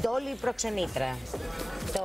Ντόλι Προξενήτρα. Το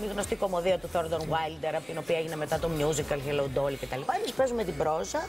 μη γνωστή κομμωδία του Thornton Wilder, από την οποία έγινε μετά το musical Hello Dolly κτλ. Εμείς παίζουμε την πρόζα.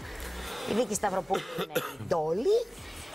Η Δίκη Σταυροπούλου είναι η Ντόλι.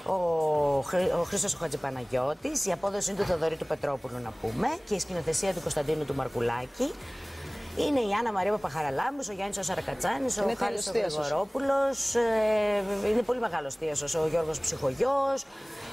Ο, Χρή, ο Χρήστος Χατζηπαναγιώτης, η απόδοση είναι του Θοδωρή του Πετρόπουλου να πούμε και η σκηνοθεσία του Κωνσταντίνου του Μαρκουλάκη. Είναι η Άννα Μαρία Παπαχαραλάμπους, ο Γιάννης ο Σαρακατσάνης, ο Είναι Χάρης ο τέλειος θείασος. Γρηγορόπουλος, ε, είναι πολύ μεγάλος θείασος, ο Γιώργος Ψυχογιός,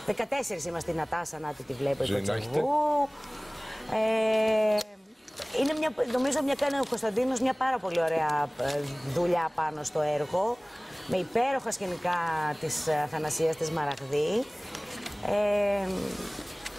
14 είμαστε η Νατάσα, να τη τη βλέπω, η Ζωή να έχετε. Κοτσαβού. Ε, είναι μια, νομίζω μια κάνει ο Κωνσταντίνος μια πάρα πολύ ωραία ε, δουλειά πάνω στο έργο με υπέροχα σκηνικά της Αθανασίας της Μαραγδί. Ε,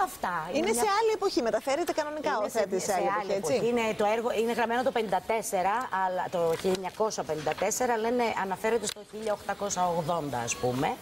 αυτά. Είναι μια- σε άλλη εποχή, μεταφέρεται κανονικά ο είναι σε- θέτης σε άλλη εποχή, έτσι. Είναι, το έργο είναι γραμμένο το 54, αλλά το 1954, λένε αναφέρεται στο 1880 ας πούμε.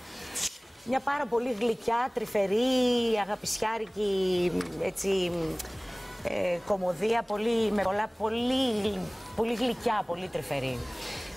Μια πάρα πολύ γλυκιά, τρυφερή, αγαπησιάρικη, έτσι, ε, κομμωδία, πολύ, με πολλά, πολύ, πολύ γλυκιά, πολύ τρυφερή.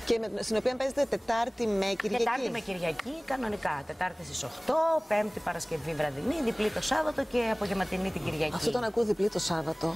Και με, στην οποία παίζετε Τετάρτη με Κυριακή. Τετάρτη με Κυριακή, κανονικά. Τετάρτη στις 8, Πέμπτη Παρασκευή βραδινή, διπλή το Σάββατο και απογευματινή την Κυριακή. Αυτό τον ακούω διπλή το Σάββατο.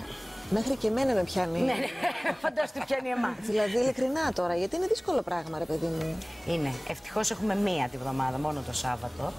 Μέχρι και εμένα με πιάνει. Ναι, ναι. φαντάζομαι τι πιάνει εμάς. Δηλαδή, ειλικρινά τώρα, γιατί είναι δύσκολο πράγμα, ρε παιδί μου. Είναι. Ευτυχώς έχουμε μία τη βδομάδα, μόνο το Σάββατο.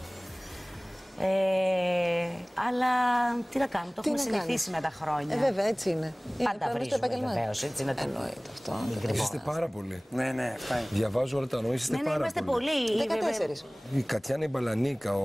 Ε, αλλά τι να κάνουμε, το Τι έχουμε να συνηθίσει με κάνεις. τα χρόνια. Ε, βέβαια, έτσι είναι. είναι Πάντα πρέπει στο βρίζουμε επάγγελμά. βεβαίως, έτσι να το- Εννοείται αυτό. Μην Εσείς κρυβόμαστε. είστε πάρα πολύ. Ναι, ναι, αυτά είναι. Διαβάζω όλα τα νόησα, είστε Ναι, ναι, πάρα είμαστε πολύ. πολλοί. 14. Η Κατιάνα η Μπαλανίκα, ο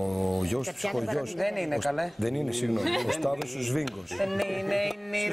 γιος του Κατιάνα Ψυχογιός. Μπαλανίκα. Δεν είναι καλέ. Δεν είναι, συγγνώμη. Ο Σταύρος ο Σβίγκος. Δεν είναι, είναι η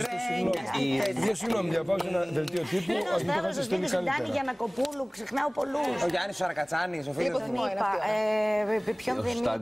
Ρέγγι. Δύο συγγνώμη, διαβάζω ένα δελτίο τύπου, Είναι ο ας μην το Σταύρος χάσετε ο στέλνει Σβίγκος, η Ντάνη καλύτερα. Γιανακοπούλου, ξεχνάω πολλούς. Ο Γιάννης ο Σαρακατσάνης, ο φίλος μου. Υποθυμώ είναι Είπα, αυτή. ε, ποιον δεν είπα.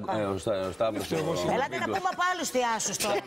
Ο Σταύρος. Ελάτε να πούμε από άλλους θεάσους τώρα.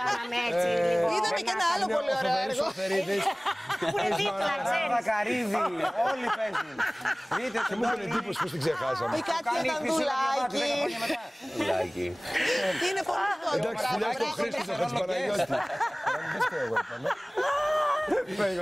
Κάναμε έτσι λίγο. Είδαμε και ένα άλλο πολύ ωραίο έργο. Που είναι δίπλα, ξέρεις. Βακαρίδη, όλοι παίζουν. Δείτε Και τον μου έκανε Ντόλι. εντύπωση πως την ξεχάσαμε. Η Κάτια Κάνει Τανδουλάκη. φυσικά χρόνια μετά. Λάκι. Είναι πολύ ωραίο. Εντάξει, φιλιά στο Χρήστος, στο Χατζηπαναγιώτη. Να μην πεις το εγώ, είπαμε.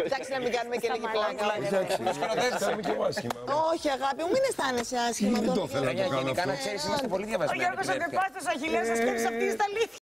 Εντάξει, να μην κάνουμε και λίγη πλάκα. Εντάξει, κάνουμε και εγώ άσχημα. Όχι, αγάπη μου, μην αισθάνεσαι άσχημα. Δεν το τώρα. ήθελα να το Παιδιά, κάνω γενικά αυτό. να ξέρεις, είμαστε πολύ Ο διαβασμένοι. Γιώργος ο παιδιά. Κεκώστας, ο Αχιλέας, ο σκέψης αυτή είναι στα αλήθεια.